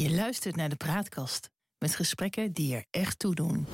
Je luistert naar de Praatkast met gesprekken die er echt toe doen.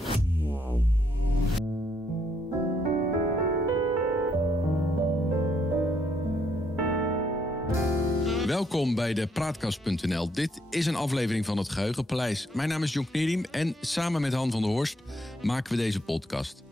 Welkom bij de Praatkast.nl. Dit is een aflevering van het Geheugenpaleis. Mijn naam is Jonk Nerim en samen met Han van der Horst maken we deze podcast.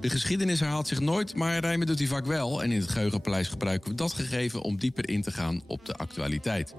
De geschiedenis herhaalt zich nooit, maar rijmen doet hij vaak wel. En in het Geheugenpaleis gebruiken we dat gegeven om dieper in te gaan op de actualiteit.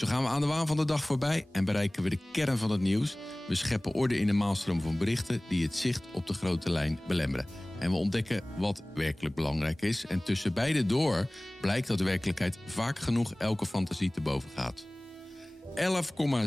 Zo gaan we aan de waan van de dag voorbij en bereiken we de kern van het nieuws. We scheppen orde in de maalstroom van berichten die het zicht op de grote lijn belemmeren. En we ontdekken wat werkelijk belangrijk is. En tussen beide door blijkt dat de werkelijkheid vaak genoeg elke fantasie te boven gaat.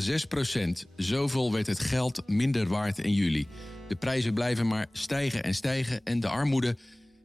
11,6 procent. Zoveel werd het geld minder waard in juli. De prijzen blijven maar stijgen en stijgen en de armoede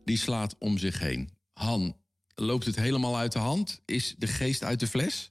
die slaat om zich heen. Han, loopt het helemaal uit de hand? Is de geest uit de fles?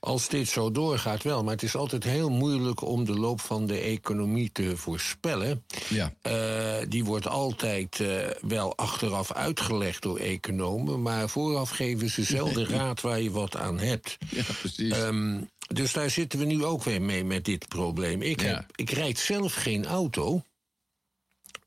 Als dit zo doorgaat wel, maar het is altijd heel moeilijk om de loop van de economie te voorspellen. Ja. Uh, die wordt altijd uh, wel achteraf uitgelegd door economen, maar vooraf geven ze zelden raad waar je wat aan hebt. Ja, precies. Um, dus daar zitten we nu ook weer mee met dit probleem. Ik, Ja. heb, ik rijd zelf geen auto.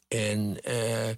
En uh,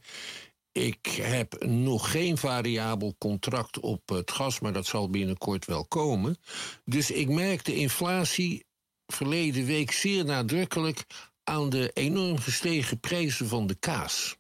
ik heb nog geen variabel contract op het gas, maar dat zal binnenkort wel komen. Dus ik merk de inflatie verleden week zeer nadrukkelijk aan de enorm gestegen prijzen van de kaas.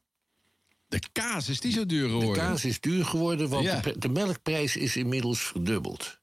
De kaas, is die zo duur De geworden? kaas is duur geworden, want Ja. de, de melkprijs is inmiddels verdubbeld.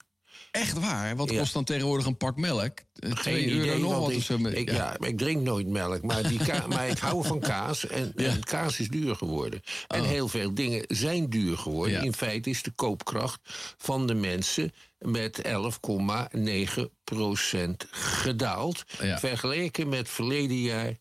Echt waar? Wat Ja. kost dan tegenwoordig een pak melk? 2 euro nog wat ik, of zo? Ik, ja. ik drink nooit melk, maar, die ka- maar ik hou van kaas. En, Ja. en kaas is duur geworden. En Oh. heel veel dingen zijn duur geworden. In feite is de koopkracht van de mensen met 11,9% gedaald. Vergeleken met verleden jaar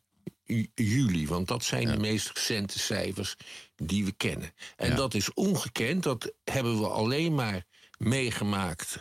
ju- juli. Want dat zijn Ja. de meest recente cijfers die we kennen. En Ja. dat is ongekend. Dat hebben we alleen maar meegemaakt.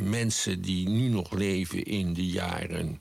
Mensen die nu nog leven in de jaren.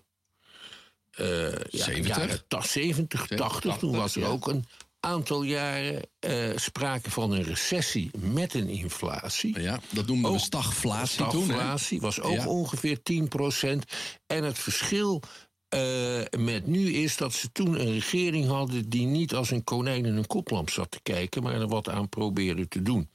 eh ja, 70? jaren ta- 70, 80. Toen was er ja. ook een aantal jaren eh, sprake van een recessie met een inflatie. Ja, dat noemden we Ook stagflatie toen. Stagflatie was ook Ja. ongeveer 10%. En het verschil eh, met nu is dat ze toen een regering hadden die niet als een konijn in een koplamp zat te kijken, maar er wat aan probeerde te doen.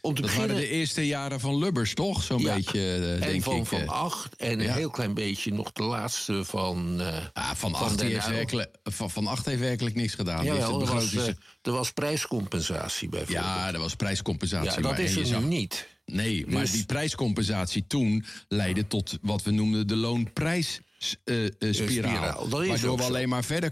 Om te Dat beginnen. waren de eerste jaren van Lubbers, toch? Zo'n Ja. beetje, eh, en denk van ik. Van eh. Acht en ja. een heel klein beetje nog de laatste van. Ah, van, van acht heeft werkelijk, van, van acht heeft werkelijk niks gedaan. De er was, er prijscompensatie bijvoorbeeld. ja, er was prijscompensatie. Ja, dat maar is er nu niet. Nee, maar Dus- die prijscompensatie toen leidde tot wat we noemden de loonprijs. Eh, spiraal. spiraal, Waardoor we zo. alleen maar verder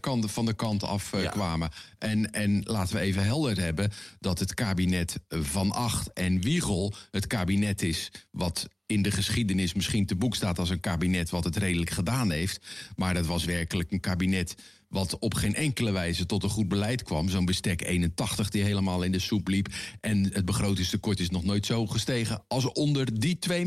kan, van de kant af eh, Ja. kwamen. En, en laten we even helder hebben dat het kabinet Van Acht en Wiegel het kabinet is wat in de geschiedenis misschien te boek staat als een kabinet wat het redelijk gedaan heeft. Maar dat was werkelijk een kabinet wat op geen enkele wijze tot een goed beleid kwam. Zo'n bestek 81 die helemaal in de soep liep. En het begrotingstekort is nog nooit zo gestegen als onder die twee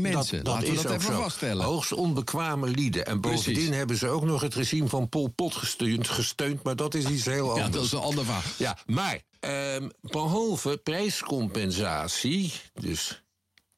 mensen. Laten we dat even zo. vaststellen. Hoogst onbekwame lieden. En bovendien Precies. hebben ze ook nog het regime van Pol Pot gesteund, gesteund maar dat is iets heel anders. Ja, dat is een ander verhaal. Ja, maar ehm, behalve prijscompensatie, dus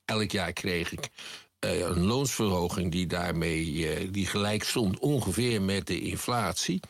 elk jaar kreeg ik eh, een loonsverhoging die daarmee eh, die gelijk stond ongeveer met de inflatie,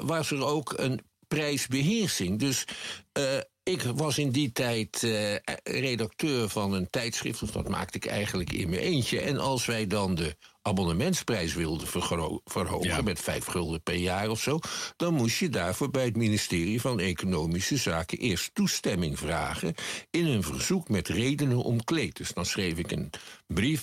was er ook een prijsbeheersing. Dus eh, ik was in die tijd eh, redacteur van een tijdschrift, dus dat maakte ik eigenlijk in mijn eentje. En als wij dan de abonnementsprijs wilden vergro- verhogen Ja. met vijf gulden per jaar of zo, dan moest je daarvoor bij het ministerie van Economische Zaken eerst toestemming vragen in een verzoek met redenen omkleed. Dus dan schreef ik een brief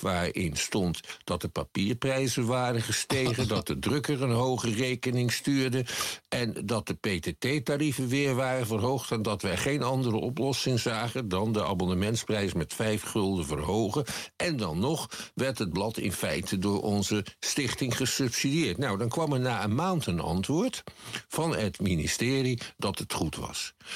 waarin stond dat de papierprijzen waren gestegen, dat de drukker een hoge rekening stuurde en dat de PTT-tarieven weer waren verhoogd en dat wij geen andere oplossing zagen dan de abonnementsprijs met vijf gulden verhogen. En dan nog werd het blad in feite door onze stichting gesubsidieerd. Nou, dan kwam er na een maand een antwoord van het ministerie dat het goed was.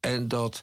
En dat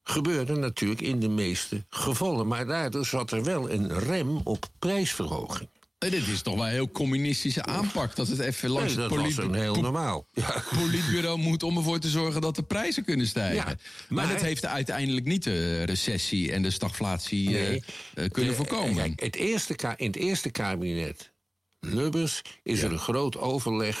gebeurde natuurlijk in de meeste gevallen. Maar daardoor zat er wel een rem op prijsverhoging. En dit is toch wel een heel communistische aanpak. Dat het even langs Nee, het dat was polit- een heel normaal. Ja. politbureau moet om ervoor te zorgen dat de prijzen kunnen stijgen. Ja, maar, maar- dat heeft uiteindelijk niet de recessie en de stagflatie eh, Nee. eh, kunnen De- voorkomen. kijk, het eerste, in het eerste kabinet Lubbers is er een groot overleg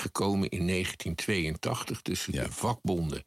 gekomen in 1982 tussen de vakbonden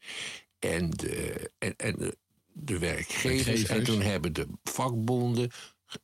en de, en, en de, de werkgevers. Werkgevers. En toen hebben de vakbonden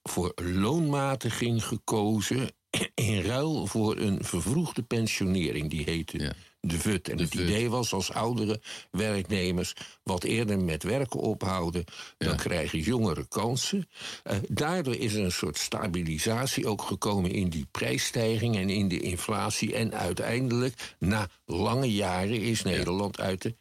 voor loonmatiging gekozen in ruil voor een vervroegde pensionering. Die heette Ja. de VUT. En De het VUT. idee was als oudere werknemers wat eerder met werken ophouden, dan Ja. krijgen jongeren kansen. Eh, daardoor is er een soort stabilisatie ook gekomen in die prijsstijging en in de inflatie. En uiteindelijk, na lange jaren, is Nederland uit de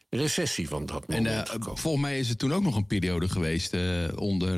recessie van dat En moment eh, gekomen. volgens mij is er toen ook nog een periode geweest eh, onder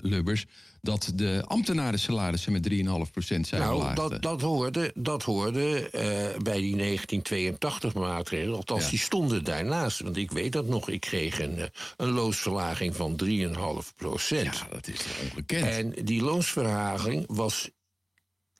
Lubbers... dat de ambtenaren salarissen met 3,5% zijn Nou, verlaagd. dat, dat hoorde, dat hoorde eh, bij die 1982 maatregelen. Althans, Ja. die stonden daarnaast. Want ik weet dat nog. Ik kreeg een, eh, een loonsverlaging van 3,5 procent. ja, dat is ongekend. En die loonsverhaging was.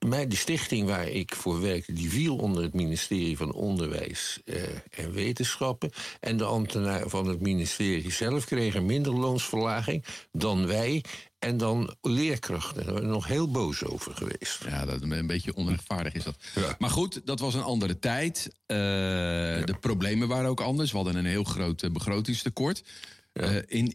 Mij, de stichting waar ik voor werkte, die viel onder het ministerie van Onderwijs eh, en Wetenschappen. En de ambtenaren van het ministerie zelf kregen minder loonsverlaging dan wij en dan leerkrachten. Daar zijn we nog heel boos over geweest. Ja, dat een beetje onrechtvaardig is dat. Ja. Maar goed, dat was een andere tijd. Eh, De problemen waren ook anders. We hadden een heel groot eh, begrotingstekort. Eh, in,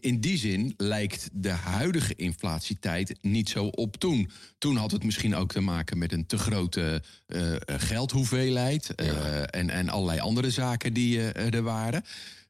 in die zin lijkt de huidige inflatietijd niet zo op toen. Toen had het misschien ook te maken met een te grote geldhoeveelheid... en, en allerlei andere zaken die er waren.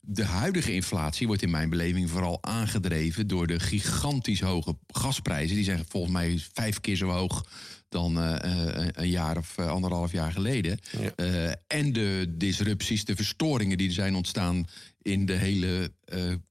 De huidige inflatie wordt in mijn beleving vooral aangedreven... door de gigantisch hoge gasprijzen. Die zijn volgens mij vijf keer zo hoog dan eh, eh, een jaar of eh, anderhalf jaar geleden. Ja. En de disrupties, de verstoringen die er zijn ontstaan in de hele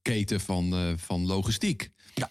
keten van, van logistiek. Ja.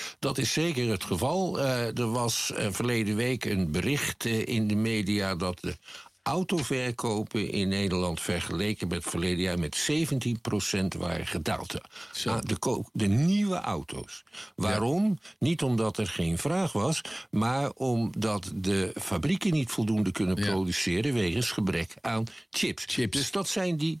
Dat is zeker het geval. Er was verleden week een bericht in de media dat de autoverkopen in Nederland vergeleken met het verleden jaar met 17% waren gedaald. Zo. Ah, de, de nieuwe auto's. Waarom? Niet omdat er geen vraag was, maar omdat de fabrieken niet voldoende kunnen Ja. produceren wegens gebrek aan chips. Chips. Dus dat zijn die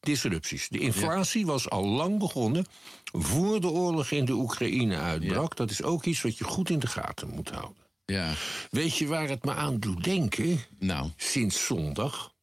disrupties. De inflatie was al lang begonnen voor de oorlog in de Oekraïne uitbrak. Dat is ook iets wat je goed in de gaten moet houden. Ja, Weet je waar het me aan doet denken? nou, Sinds zondag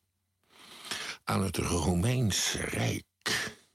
aan het Romeinse Rijk.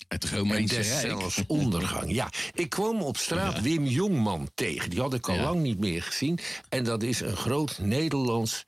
het En Romeinse Rijk. deszelfs ondergang. Ja, ik kwam op straat Wim Jongman tegen. Die had ik al Ja. lang niet meer gezien. En dat is een groot Nederlands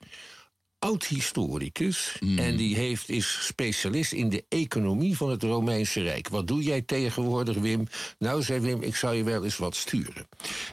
oud-historicus. Mm. En die heeft, is specialist in de economie van het Romeinse Rijk. Wat doe jij tegenwoordig, Wim? Nou, zei Wim, ik zou je wel eens wat sturen.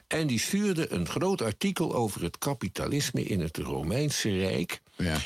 En die stuurde een groot artikel over het kapitalisme in het Romeinse Rijk. Ja.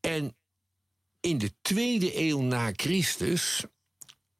En in de tweede eeuw na Christus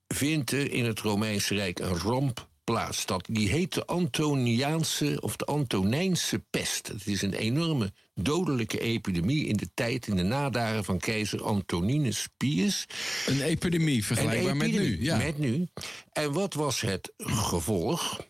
vindt er in het Romeinse Rijk een ramp plaats. Dat, die heet de Antoniaanse of de Antonijnse pest. Het is een enorme dodelijke epidemie in de tijd, in de nadagen van keizer Antoninus Pius. Een epidemie Een vergelijkbaar met nu. Ja. Met nu. En wat was het gevolg?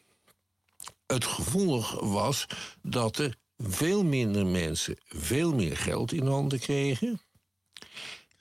Het gevolg was dat er veel minder mensen veel meer geld in handen kregen.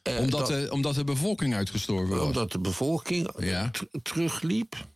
Eh, omdat, dat- de, omdat de bevolking uitgestorven was. omdat de bevolking Ja. terugliep.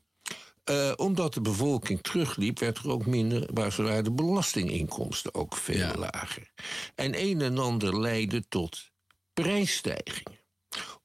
Eh, omdat de bevolking terugliep, werd er ook minder, waren de belastinginkomsten ook veel Ja. lager. En een en ander leidde tot prijsstijgingen.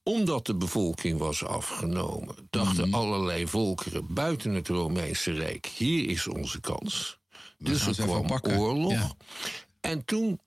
Omdat de bevolking was afgenomen, dachten Mhm. allerlei volkeren buiten het Romeinse Rijk: hier is onze kans. dus er kwam oorlog. Ja. En toen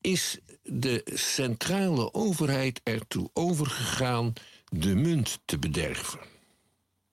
is de centrale overheid ertoe overgegaan de munt te bederven.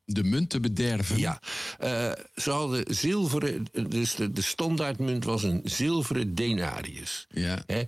De munt te bederven. Ja, eh, ze hadden zilveren, dus de, de standaardmunt was een zilveren denarius. Ja. Hè.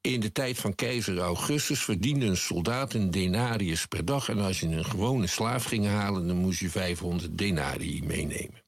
In de tijd van keizer Augustus verdiende een soldaat een denarius per dag. En als je een gewone slaaf ging halen, dan moest je 500 denarii meenemen.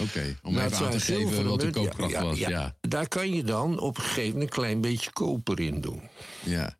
Oké, om Nou, even aan te geven wat de ja, koopkracht ja, was. ja. Ja, Daar kan je dan op een gegeven moment een klein beetje koper in doen. ja.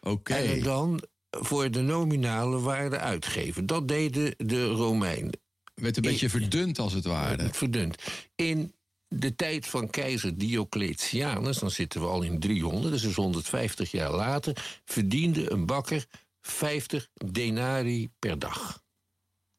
Oké. En dan voor de nominale waarde uitgeven. Dat deden de Romeinen. Werd een beetje verdund als het ware. Het verdund. In de tijd van keizer Diocletianus, dan zitten we al in 300, dus is 150 jaar later, verdiende een bakker 50 denari per dag.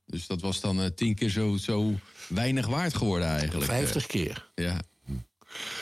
Dus dat was dan eh, tien keer zo, zo weinig waard geworden eigenlijk. 50 keer. Eh, ja.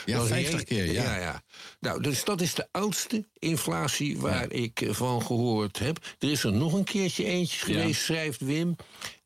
Ja, Dat is 50 niet- keer, ja. ja, ja. Nou, dus dat is de oudste inflatie waar ik eh, van gehoord heb. Er is er nog een keertje eentje geweest, schrijft Wim.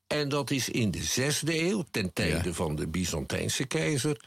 En dat is in de zesde eeuw, ten tijde van de Byzantijnse keizer.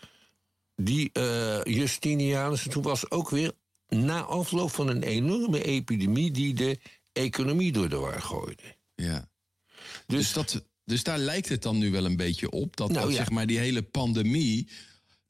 Die eh, Justinianus, en toen was ook weer na afloop van een enorme epidemie die de economie door de war gooide. Ja. Dus, Dus, dat, dus daar lijkt het dan nu wel een beetje op. Dat, Nou, dat ja. zeg maar die hele pandemie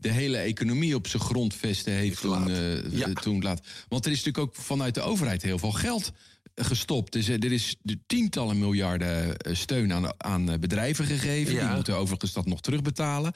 de hele economie op zijn grondvesten heeft Laat. toen, eh, Ja. toen laat. Want er is natuurlijk ook vanuit de overheid heel veel geld gestopt. Dus, eh, er is de tientallen miljarden eh, steun aan, aan eh, bedrijven gegeven. Ja. Die moeten overigens dat nog terugbetalen.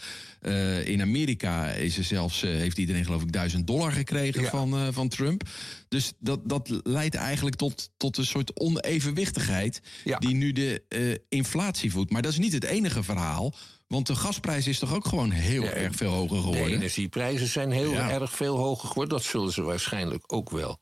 In Amerika is er zelfs, heeft iedereen geloof ik duizend dollar gekregen Ja. van, van Trump. Dus dat, dat leidt eigenlijk tot, tot een soort onevenwichtigheid Ja. die nu de inflatie voedt. Maar dat is niet het enige verhaal. Want de gasprijs is toch ook gewoon heel erg veel hoger de geworden. energieprijzen zijn heel erg veel hoger geworden. Dat zullen ze waarschijnlijk ook wel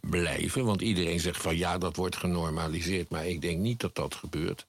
blijven. Want iedereen zegt van ja, dat wordt genormaliseerd. Maar ik denk niet dat dat gebeurt.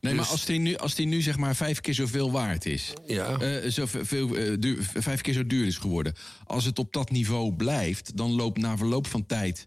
Nee, maar Dus- als die, nu, als die nu zeg maar vijf keer zoveel waard is. Ja. eh, zo veel, eh, duur- vijf keer zo duur is geworden. Als het op dat niveau blijft, dan loopt na verloop van tijd.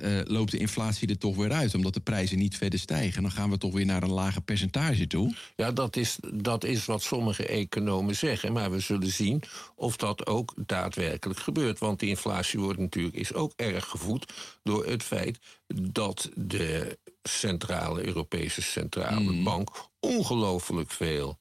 Eh, loopt de inflatie er toch weer uit, omdat de prijzen niet verder stijgen. Dan gaan we toch weer naar een lager percentage toe. Ja, dat is, dat is wat sommige economen zeggen. Maar we zullen zien of dat ook daadwerkelijk gebeurt. Want die inflatie wordt natuurlijk, is ook erg gevoed door het feit dat de centrale Europese Centrale Bank ongelooflijk veel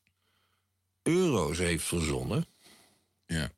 euro's heeft verzonnen. Ja.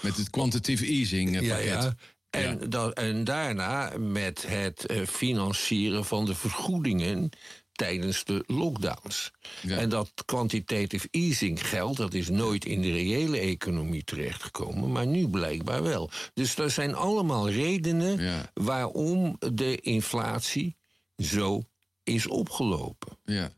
Met het quantitative easing eh, pakket. En, Ja. Dat, en daarna met het eh, financieren van de vergoedingen tijdens de lockdowns. Ja. En dat quantitative easing geld, dat is nooit in de reële economie terechtgekomen, maar nu blijkbaar wel. Dus er zijn allemaal redenen Ja. waarom de inflatie zo is opgelopen. Ja.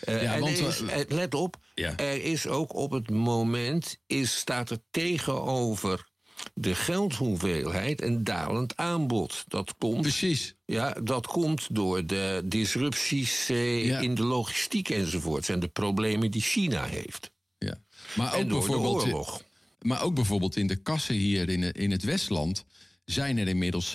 Eh, Ja, en want, is, eh, let op, Ja. er is ook op het moment is, staat er tegenover de geldhoeveelheid een dalend aanbod. Dat komt, Precies. ja, dat komt door de disrupties eh, Ja. in de logistiek enzovoorts en de problemen die China heeft. Ja. Maar ook En door de bijvoorbeeld. oorlog. Maar ook bijvoorbeeld in de kassen hier in, in het Westland zijn er inmiddels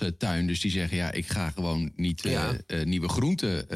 eh, tuinders die zeggen: ja, ik ga gewoon niet eh, Ja. eh, nieuwe groenten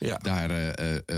Ja. daar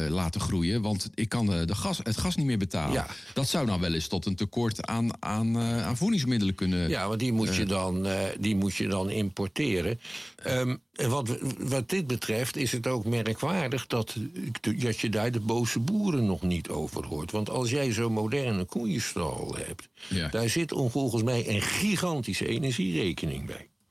laten groeien, want ik kan de, de gas, het gas niet meer betalen. Ja. Dat zou dan wel eens tot een tekort aan, aan, aan voedingsmiddelen kunnen. Ja, want die moet, je, dan, die moet je dan importeren. En wat, wat dit betreft is het ook merkwaardig dat, dat je daar de boze boeren nog niet over hoort. Want als jij zo'n moderne koeienstal hebt, Ja. daar zit volgens mij een gigantische energierekening bij.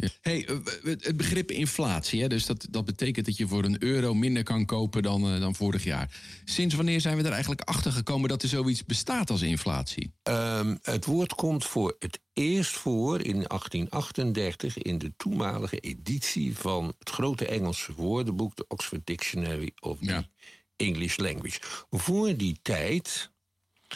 Hey, eh, het begrip inflatie, hè, dus dat, dat betekent dat je voor een euro minder kan kopen dan, eh, dan vorig jaar. Sinds wanneer zijn we er eigenlijk achter gekomen dat er zoiets bestaat als inflatie? Ehm, het woord komt voor het eerst voor in 1838 in de toenmalige editie van het grote Engelse woordenboek, de Oxford Dictionary of the Ja. English Language. Voor die tijd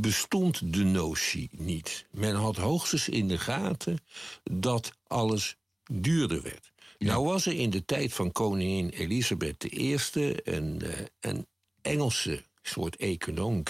bestond de notie niet. Men had hoogstens in de gaten dat alles duurder werd. Nou was er in de tijd van koningin Elisabeth I een, eh, een Engelse soort econoom.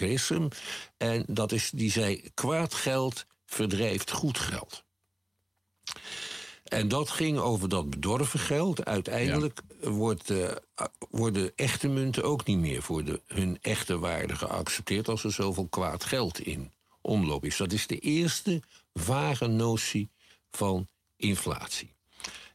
En dat is, die zei, kwaad geld verdrijft goed geld. En dat ging over dat bedorven geld. Uiteindelijk wordt, eh, worden echte munten ook niet meer voor de, hun echte waarde geaccepteerd als er zoveel kwaad geld in omloop is. Dat is de eerste vage notie van inflatie.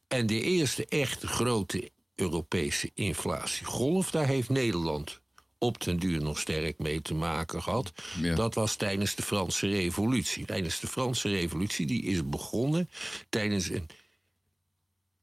En de eerste echte grote Europese inflatiegolf, daar heeft Nederland op den duur nog sterk mee te maken gehad. Ja. Dat was tijdens de Franse Revolutie. Tijdens de Franse Revolutie, die is begonnen tijdens een,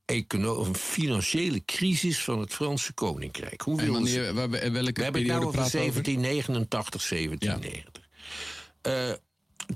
econo- een financiële crisis van het Franse Koninkrijk. Hoe En wanneer, waar, welke we hebben het nou over praten we over? 1789, 1790. Eh,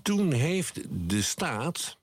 toen heeft de staat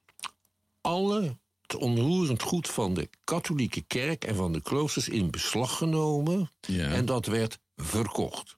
alle het onroerend goed van de katholieke kerk en van de kloosters in beslag genomen. Ja. En dat werd verkocht.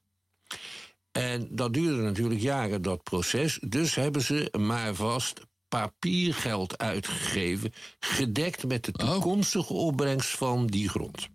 En dat duurde natuurlijk jaren, dat proces. Dus hebben ze maar vast papiergeld uitgegeven, gedekt met de Oh. toekomstige opbrengst van die grond.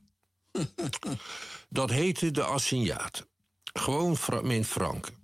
dat heette de assignaten. Gewoon fra- in franken.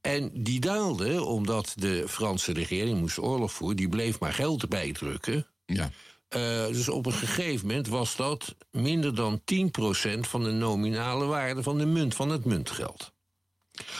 En die daalde omdat de Franse regering moest oorlog voeren. Die bleef maar geld erbij drukken. Ja. Uh, dus op een gegeven moment was dat minder dan 10% van de nominale waarde van de munt, van het muntgeld.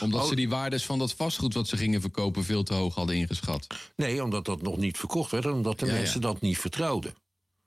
Omdat Oh. ze die waardes van dat vastgoed wat ze gingen verkopen veel te hoog hadden ingeschat. Nee, omdat dat nog niet verkocht werd en omdat de Ja, ja. mensen dat niet vertrouwden.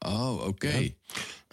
Oh, oké.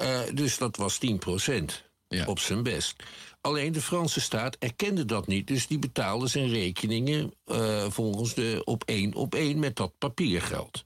Uh, dus dat was 10% Ja. op zijn best. Alleen de Franse staat erkende dat niet, dus die betaalde zijn rekeningen uh, volgens de op één op één met dat papiergeld.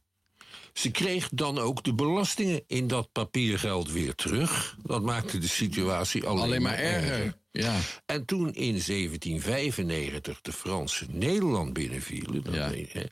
Ze kreeg dan ook de belastingen in dat papiergeld weer terug. Dat maakte de situatie alleen, Alleen maar erger. Ja. En toen in 1795 de Fransen Nederland binnenvielen, dan Ja. weet je, hè,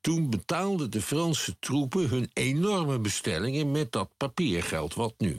toen betaalden de Franse troepen hun enorme bestellingen met dat papiergeld. Wat nu?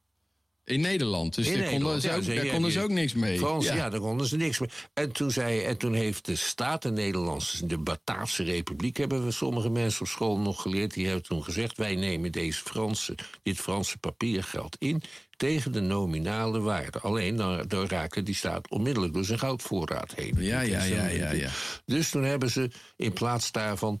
In Nederland. Dus In daar konden, ze, ja, ook, daar ja, konden ze ook niks mee. Frans, ja. ja. daar konden ze niks mee. En toen, zei, en toen heeft de Staten Nederlands, de Bataafse Republiek, hebben we sommige mensen op school nog geleerd, die hebben toen gezegd: wij nemen deze Franse, dit Franse papiergeld in tegen de nominale waarde. Alleen dan, dan raakte die staat onmiddellijk door zijn goudvoorraad heen. Ja, ja, ja, ja, ja. Dus toen hebben ze in plaats daarvan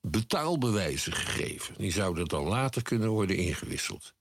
betaalbewijzen gegeven. Die zouden dan later kunnen worden ingewisseld.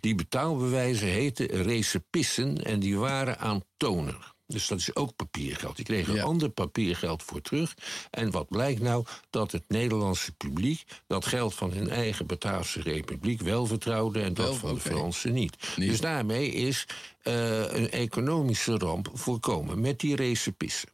Die betaalbewijzen heten recepissen en die waren aantoner. Dus dat is ook papiergeld. Die kregen Ja. ander papiergeld voor terug. En wat blijkt nou? Dat het Nederlandse publiek dat geld van hun eigen Bataafse republiek wel vertrouwde en dat Wel, van de Fransen niet. Niet. Dus daarmee is eh, een economische ramp voorkomen met die recepissen.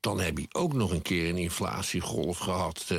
Dan heb je ook nog een keer een inflatiegolf gehad. eh,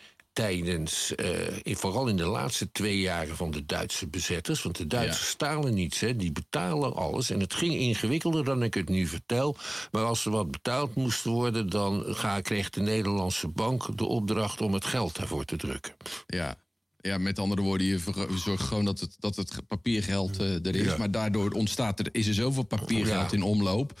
tijdens, eh, in- vooral in de laatste twee jaren van de Duitse bezetters. Want de Duitsers Ja. stalen niets, hè, die betalen alles. En het ging ingewikkelder dan ik het nu vertel. Maar als er wat betaald moest worden, dan ga, kreeg de Nederlandse bank de opdracht om het geld daarvoor te drukken. Ja. Ja, met andere woorden, je zorgt gewoon dat het, dat het papiergeld eh, er is. Ja. Maar daardoor ontstaat er, is er zoveel papiergeld Ja. in omloop...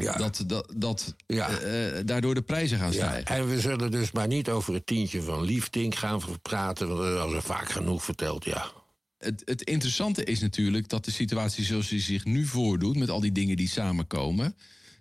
Ja. dat, dat, dat Ja. eh, eh, daardoor de prijzen gaan stijgen. en we zullen dus maar niet over het tientje van Liefdink gaan praten. Want dat is al vaak genoeg verteld, ja. Het, het interessante is natuurlijk dat de situatie zoals die zich nu voordoet... met al die dingen die samenkomen...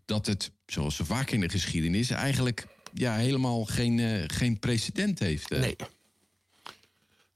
dat het, zoals zo vaak in de geschiedenis... eigenlijk ja, helemaal geen, geen precedent heeft. Nee.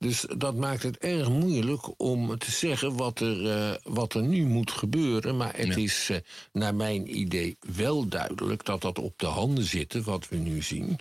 Dus dat maakt het erg moeilijk om te zeggen wat er, eh, wat er nu moet gebeuren. Maar het Ja. is eh, naar mijn idee wel duidelijk dat dat op de handen zit, wat we nu zien.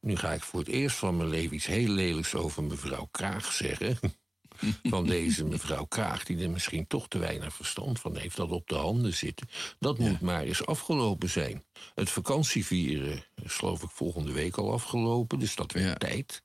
Nu ga ik voor het eerst van mijn leven iets heel lelijks over mevrouw Kraag zeggen. Van deze mevrouw Kraag, die er misschien toch te weinig verstand van heeft, dat op de handen zitten. Dat moet maar eens afgelopen zijn. Het vakantievieren is geloof ik volgende week al afgelopen, dus dat werd Ja. tijd.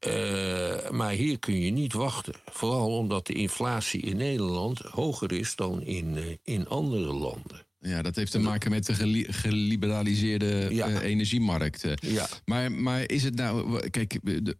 Eh, maar hier kun je niet wachten. Vooral omdat de inflatie in Nederland hoger is dan in, eh, in andere landen. Ja, dat heeft te maken met de geli- geliberaliseerde Ja. eh, energiemarkt. eh. Ja. Maar, maar is het nou... Kijk,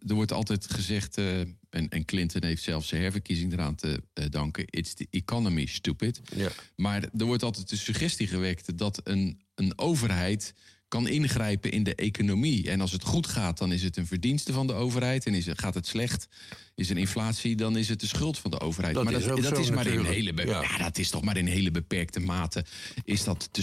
er wordt altijd gezegd... en, en Clinton heeft zelfs zijn herverkiezing eraan te danken... it's the economy, stupid. Ja. Maar er wordt altijd de suggestie gewekt... dat een, een overheid kan ingrijpen in de economie. En als het goed gaat, dan is het een verdienste van de overheid. En is het, gaat het slecht, is er inflatie, dan is het de schuld van de overheid. Dat maar is dat, is maar in hele be- Ja. ja, dat is toch maar in hele beperkte mate is dat te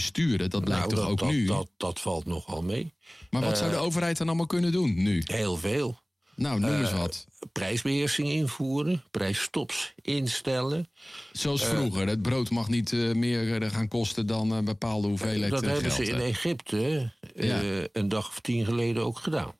sturen. Dat blijkt Nou, toch dat, ook dat, nu. Dat, dat valt nogal mee. maar wat zou de overheid dan allemaal kunnen doen nu? Heel veel. Nou, noem Eh, eens wat. Prijsbeheersing invoeren, prijsstops instellen. Zoals vroeger, het brood mag niet eh, meer eh, gaan kosten dan een bepaalde hoeveelheid dat eh, hebben geld. ze in? Egypte eh, Ja. een dag of tien geleden ook gedaan.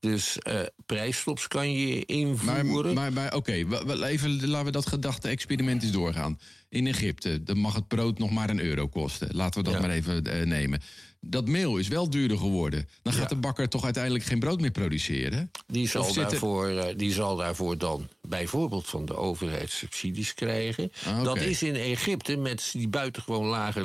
Dus eh prijsstops kan je invoeren. maar, maar oké, wa- even laten we dat gedachte-experiment eens doorgaan. In Egypte, dan mag het brood nog maar een euro kosten. Laten we dat Ja. maar even eh, nemen. Dat meel is wel duurder geworden. Dan gaat Ja. de bakker toch uiteindelijk geen brood meer produceren? Die zal, er- daarvoor, eh, die zal daarvoor dan bijvoorbeeld van de overheid subsidies krijgen. Ah. Dat is in Egypte met die buitengewoon lage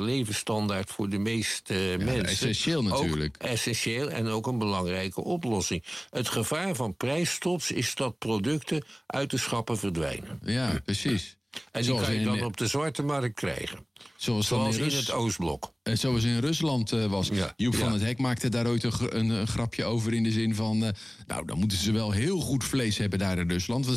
levensstandaard voor de meeste mensen. essentieel natuurlijk. Ook essentieel en ook een belangrijke oplossing. Het gevaar van prijsstops is dat producten uit de schappen verdwijnen. Ja, precies. En die kan je in- dan op de zwarte markt krijgen. Zoals, in, het Oostblok. eh, zoals in Rusland eh, was. Ja, Joep van ja. het Hek maakte daar ooit een, een grapje over in de zin van... eh, nou, dan moeten ze wel heel goed vlees hebben daar in Rusland. Want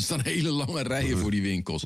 er staan hele lange rijen voor die winkels.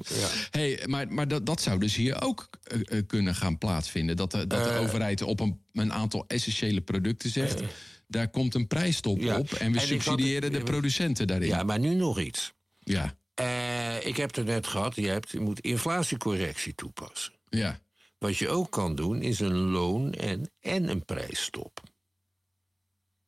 Hey, maar maar dat, dat zou dus hier ook eh, eh, kunnen gaan plaatsvinden. Dat, de, dat de overheid op een, een aantal essentiële producten zegt... daar komt een prijsstop Ja. op en we En had subsidiëren de producenten daarin. Ja, maar nu nog iets. ja. Eh, ik heb het net gehad, je, hebt, je moet inflatiecorrectie toepassen. ja. Wat je ook kan doen, is een loon- en, en een prijsstop.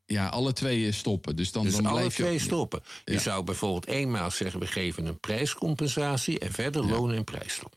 Ja, alle twee stoppen. Dus dan, Dus dan alle blijf je- twee stoppen. Je Ja. zou bijvoorbeeld eenmaal zeggen... we geven een prijscompensatie en verder loon- en prijsstop.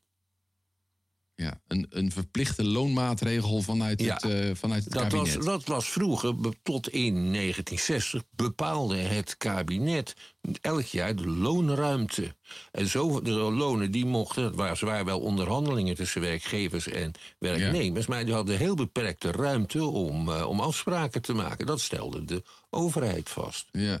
Ja, een, een verplichte loonmaatregel vanuit Ja. het, eh, vanuit het Dat was, kabinet. dat was vroeger, tot in 1960, bepaalde het kabinet elk jaar de loonruimte. En zo de lonen die mochten, het waren zwaar wel onderhandelingen tussen werkgevers en werknemers, maar die hadden heel beperkte ruimte om, eh, om afspraken te maken. Dat stelde de overheid vast. Ja.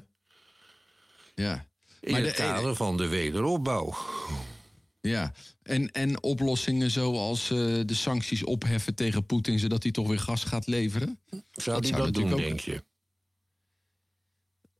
Ja. In Maar het de- kader van de wederopbouw. Ja, en, en oplossingen zoals eh, de sancties opheffen tegen Poetin... zodat hij toch weer gas gaat leveren? Zou die zou dat doen, ook- denk je?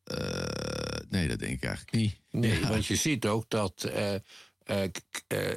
Eh, nee, dat denk ik eigenlijk niet. Nee, Ja. want je ziet ook dat eh,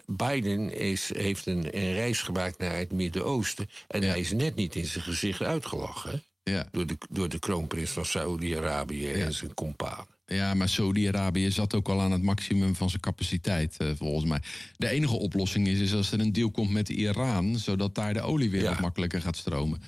Biden is, heeft een, een reis gemaakt naar het Midden-Oosten. En Ja. hij is net niet in zijn gezicht uitgelachen. Ja. Door, de, door de kroonprins van Saoedi-Arabië Ja. en zijn companen. Ja, maar Saudi-Arabië zat ook al aan het maximum van zijn capaciteit, eh, volgens mij. De enige oplossing is, is als er een deal komt met Iran... zodat daar de olie weer Ja. wat makkelijker gaat stromen.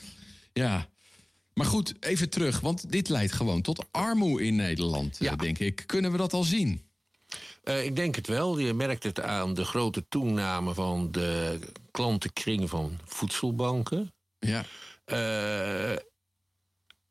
Ja, maar goed, even terug, want dit leidt gewoon tot armoede in Nederland, eh, Ja. denk ik. Kunnen we dat al zien? Eh, ik denk het wel. Je merkt het aan de grote toename van de klantenkring van voedselbanken. Ja,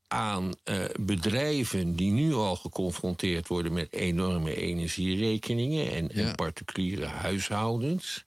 aan eh, bedrijven die nu al geconfronteerd worden met enorme energierekeningen en, en particuliere huishoudens.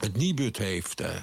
Het Nibud heeft eh,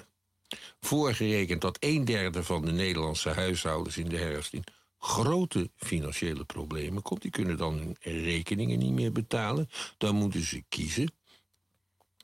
voorgerekend dat een derde van de Nederlandse huishoudens in de herfst in grote financiële problemen komt. Die kunnen dan hun rekeningen niet meer betalen. Dan moeten ze kiezen.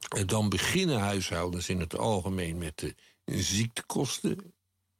En dan beginnen huishoudens in het algemeen met de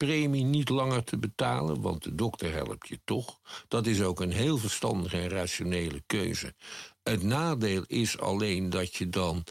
ziektekostenpremie niet langer te betalen, want de dokter helpt je toch. Dat is ook een heel verstandige en rationele keuze. Het nadeel is alleen dat je dan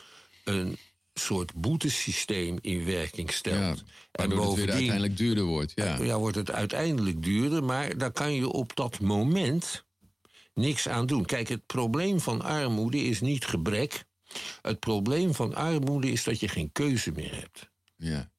een soort boetesysteem in werking stelt. ja waardoor het weer uiteindelijk duurder wordt. Ja. ja, wordt het uiteindelijk duurder, maar daar kan je op dat moment niks aan doen. Kijk, het probleem van armoede is niet gebrek. Het probleem van armoede is dat je geen keuze meer hebt. Ja.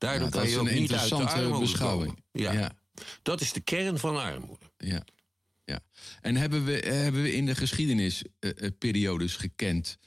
Daardoor Ja, dat kan is je een ook niet uit de interessante armoede beschouwing. Ja, Ja. Dat is de kern van armoede. Ja. ja. En hebben we, hebben we in de geschiedenis eh, eh, periodes gekend...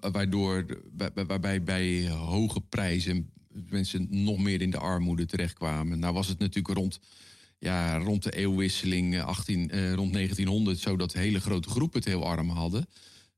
waardoor, waar- waar- waarbij bij hoge prijzen mensen nog meer in de armoede terechtkwamen? Nou was het natuurlijk rond, ja, rond de eeuwwisseling eh, 18, eh, rond 1900... zo dat hele grote groepen het heel arm hadden...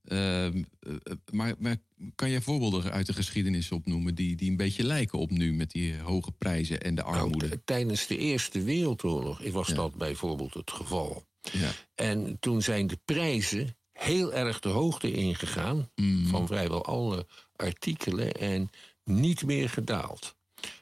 Ehm, eh, maar, maar kan je voorbeelden uit de geschiedenis opnoemen... Die, die een beetje lijken op nu met die hoge prijzen en de armoede? Nou, t- tijdens de Eerste Wereldoorlog was dat bijvoorbeeld het geval. ja. En toen zijn de prijzen heel erg de hoogte ingegaan van vrijwel alle artikelen en niet meer gedaald.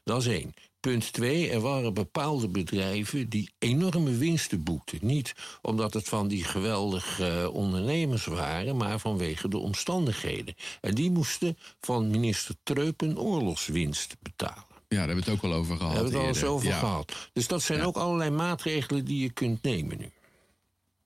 Dat is één. Punt twee, er waren bepaalde bedrijven die enorme winsten boekten. Niet omdat het van die geweldige eh, ondernemers waren, maar vanwege de omstandigheden. En die moesten van minister Treupen oorlogswinst betalen. Ja, daar hebben we het ook al over gehad. Daar hebben we het al eens over ja. gehad. Dus dat zijn Ja. ook allerlei maatregelen die je kunt nemen nu.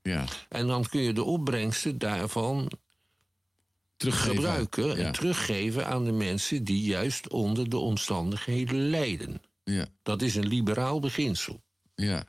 Ja, En dan kun je de opbrengsten daarvan teruggeven. gebruiken Ja. en teruggeven aan de mensen die juist onder de omstandigheden lijden. Ja, Dat is een liberaal beginsel. ja.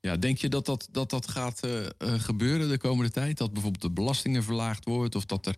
Ja, denk je dat dat, dat, dat gaat eh, eh, gebeuren de komende tijd? Dat bijvoorbeeld de belastingen verlaagd wordt... of dat er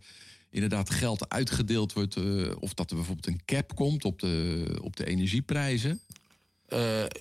inderdaad geld uitgedeeld wordt... eh, of dat er bijvoorbeeld een cap komt op de, op de energieprijzen?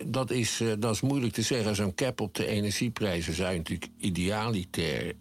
Dat, is, dat is moeilijk te zeggen. Zo'n cap op de energieprijzen zou je natuurlijk idealiter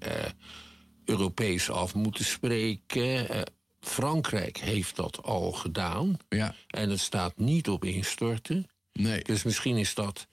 Europees af moeten spreken. Frankrijk heeft dat al gedaan. Ja, En het staat niet op instorten. nee. Dus misschien is dat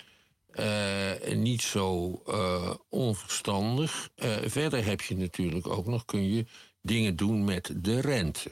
eh, niet zo eh, onverstandig. Eh, verder heb je natuurlijk ook nog, kun je dingen doen met de rente.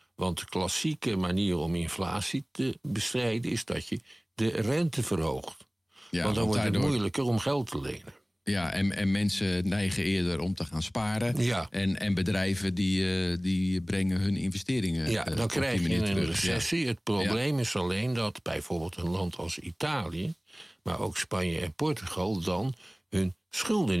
Want de klassieke manier om inflatie te bestrijden is dat je de rente verhoogt. Ja, want dan wordt het daardoor- moeilijker om geld te lenen. Ja, en, en mensen neigen eerder om te gaan sparen. Ja. En, en bedrijven die, eh, die brengen hun investeringen. Ja, eh, dan krijg je een recessie. Het probleem is alleen dat bijvoorbeeld een land als Italië, maar ook Spanje en Portugal, dan hun schulden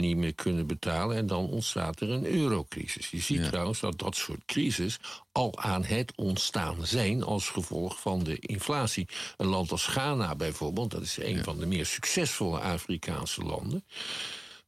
niet meer kunnen betalen en dan ontstaat er een eurocrisis. Je ziet Ja. trouwens dat dat soort crisis al aan het ontstaan zijn als gevolg van de inflatie. Een land als Ghana bijvoorbeeld, dat is een van de meer succesvolle Afrikaanse landen,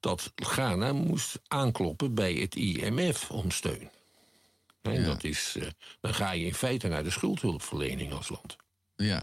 dat Ghana moest aankloppen bij het IMF om steun. Ja. dat is, eh, dan ga je in feite naar de schuldhulpverlening als land. Ja.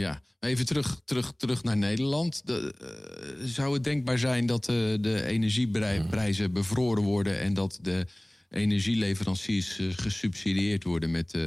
Ja, even terug, terug, terug naar Nederland. De, eh, zou het denkbaar zijn dat eh, de energieprijzen bevroren worden en dat de energieleveranciers eh, gesubsidieerd worden met,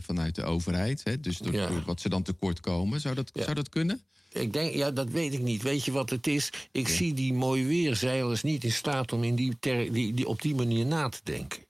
vanuit de overheid? Hè? Dus door, Ja. door wat ze dan tekort komen. Zou dat, Ja. zou dat kunnen? Ik denk, ja, dat weet ik niet. Weet je wat het is? Ik zie die mooi weerzeilers niet in staat om in die ter, die, die, op die manier na te denken.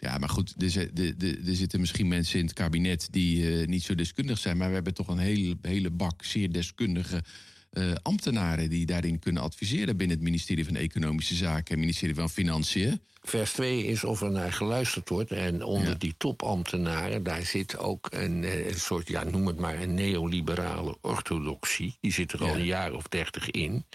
Ja, maar goed, er, er- er- er zitten misschien mensen in het kabinet die eh, niet zo deskundig zijn. Maar we hebben toch een hele, hele bak zeer deskundige eh, ambtenaren die daarin kunnen adviseren binnen het ministerie van Economische Zaken en het ministerie van Financiën. Vers 2 is of er naar geluisterd wordt. En onder Ja. die topambtenaren, daar zit ook een, eh, een soort, ja, noem het maar, een neoliberale orthodoxie. Die zit er al een jaar of dertig in.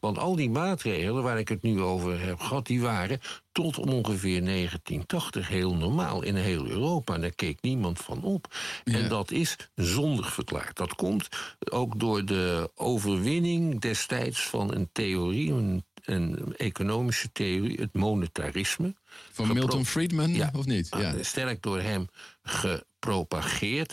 Want al die maatregelen waar ik het nu over heb gehad, die waren tot ongeveer 1980 heel normaal in heel Europa. En daar keek niemand van op. Ja. En dat is zondig verklaard. Dat komt ook door de overwinning destijds van een theorie, een, een economische theorie, het monetarisme. Van Milton Friedman, Ja. of niet? Ja. Ah, Sterk door hem gepropageerd.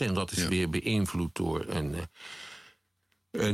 En dat is Ja. weer beïnvloed door een, eh, een,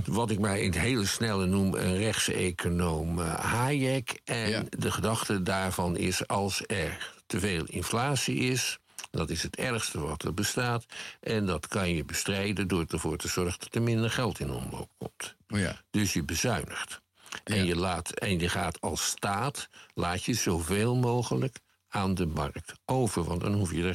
wat ik maar in het hele snelle noem, een rechtse econoom eh, Hayek. En Ja. de gedachte daarvan is als er te veel inflatie is. Dat is het ergste wat er bestaat. En dat kan je bestrijden door ervoor te zorgen dat er minder geld in omloop komt. Oh ja. Dus je bezuinigt. En, Ja. je laat, en je gaat als staat, laat je zoveel mogelijk aan de markt over. Want dan hoef je er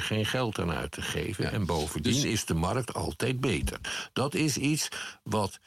geen geld aan uit te geven. Ja. En bovendien Dus- is de markt altijd beter. Dat is iets wat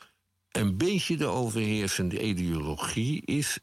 een beetje de overheersende ideologie is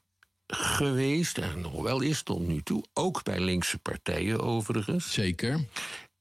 geweest. En nog wel is tot nu toe. Ook bij linkse partijen overigens. Zeker.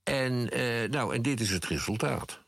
En, eh, nou, en dit is het resultaat.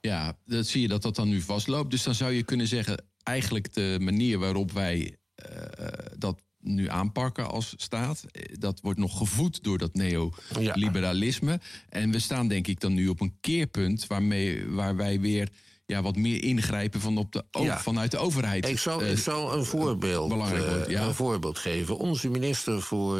Ja, dat zie je dat dat dan nu vastloopt. Dus dan zou je kunnen zeggen, eigenlijk de manier waarop wij eh, dat nu aanpakken als staat, eh, dat wordt nog gevoed door dat neoliberalisme. En we staan denk ik dan nu op een keerpunt waarmee, waar wij weer ja, wat meer ingrijpen van op de, Ja. vanuit de overheid. Ik zal, Eh, ik zal een, voorbeeld, belangrijk eh, wordt, ja. een voorbeeld geven. Onze minister voor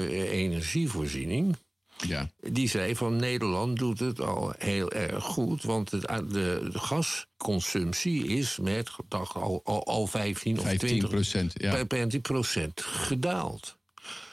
Energievoorziening. Ja. Die zei van Nederland doet het al heel erg goed. Want het, de, de gasconsumptie is met dag, al, al, al 15 of 15 20 procent. Ja. 20 procent gedaald.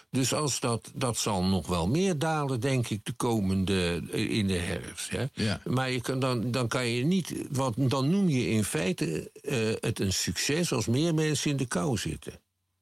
Dus als dat, dat zal nog wel meer dalen, denk ik, de komende eh, in de herfst. Hè? Ja. Maar je kan, dan, dan kan je niet, want dan noem je in feite eh, het een succes als meer mensen in de kou zitten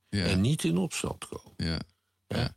Ja. en niet in opstand komen. Ja. ja.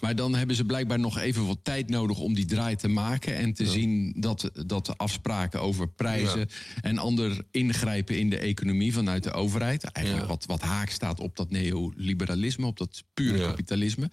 Maar dan hebben ze blijkbaar nog even wat tijd nodig om die draai te maken. En te zien dat, dat de afspraken over prijzen en ander ingrijpen in de economie vanuit de overheid. Eigenlijk Ja. wat, wat haak staat op dat neoliberalisme, op dat pure kapitalisme.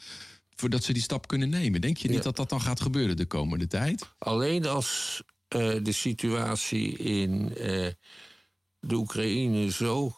Voordat ze die stap kunnen nemen. Denk je niet Ja. dat dat dan gaat gebeuren de komende tijd? Alleen als eh, de situatie in eh, de Oekraïne zo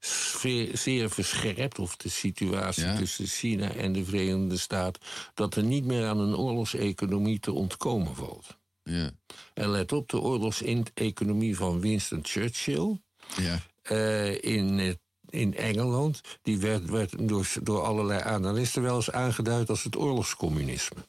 sfeer- zeer verscherpt, of de situatie Ja. tussen China en de Verenigde Staten, dat er niet meer aan een oorlogseconomie te ontkomen valt. Ja. En let op, de oorlogseconomie van Winston Churchill Ja. eh, in, eh, in Engeland, die werd, werd door, door allerlei analisten wel eens aangeduid als het oorlogscommunisme.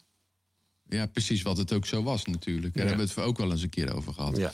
ja, precies wat het ook zo was natuurlijk. Daar Ja. hebben we het ook wel eens een keer over gehad. Ja.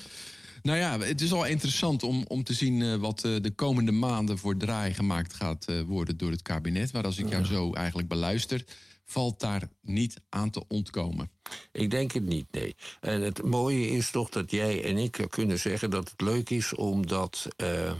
Nou ja, het is al interessant om, om te zien eh, wat eh, de komende maanden voor draai gemaakt gaat eh, worden door het kabinet. Maar als ik jou zo eigenlijk beluister, valt daar niet aan te ontkomen. Ik denk het niet, nee. En het mooie is toch dat jij en ik kunnen zeggen dat het leuk is omdat, eh,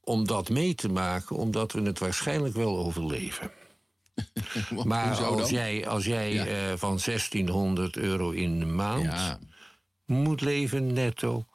om dat mee te maken, omdat we het waarschijnlijk wel overleven. maar als jij, als jij Ja. van 1600 euro in de maand Ja, moet leven netto,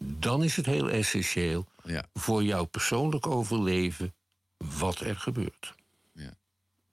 dan is het heel essentieel ja, voor jouw persoonlijk overleven wat er gebeurt.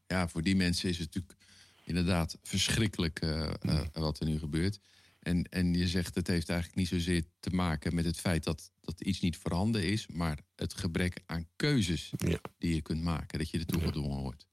ja, voor die mensen is het natuurlijk inderdaad verschrikkelijk eh, eh, wat er nu gebeurt. En, en je zegt het heeft eigenlijk niet zozeer te maken met het feit dat, dat iets niet voorhanden is, maar het gebrek aan keuzes Ja. die je kunt maken, dat je ertoe gedwongen wordt.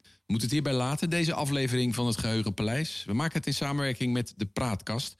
We moeten het hierbij laten, deze aflevering van het Geheugenpaleis. We maken het in samenwerking met de Praatkast.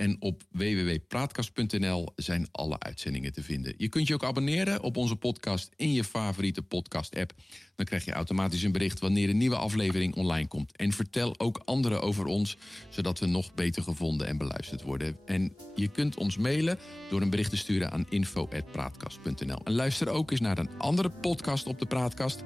En op www.praatkast.nl zijn alle uitzendingen te vinden. Je kunt je ook abonneren op onze podcast in je favoriete podcast-app. Dan krijg je automatisch een bericht wanneer een nieuwe aflevering online komt. En vertel ook anderen over ons, zodat we nog beter gevonden en beluisterd worden. En je kunt ons mailen door een bericht te sturen aan info.praatkast.nl. En luister ook eens naar een andere podcast op de Praatkast.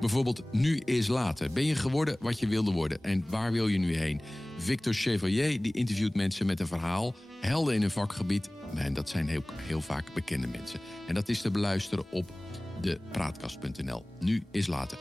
Bijvoorbeeld Nu is Later. Ben je geworden wat je wilde worden? En waar wil je nu heen? Victor Chevalier die interviewt mensen met een verhaal. Helden in hun vakgebied. En dat zijn heel, heel vaak bekende mensen. En dat is te beluisteren op de praatkast.nl. Nu is Later.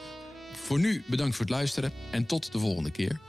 Voor nu bedankt voor het luisteren en tot de volgende keer.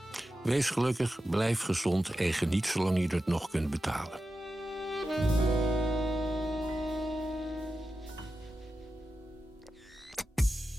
Wees gelukkig, blijf gezond en geniet zolang je het nog kunt betalen.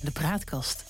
De Praatkast.